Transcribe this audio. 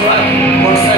That's right.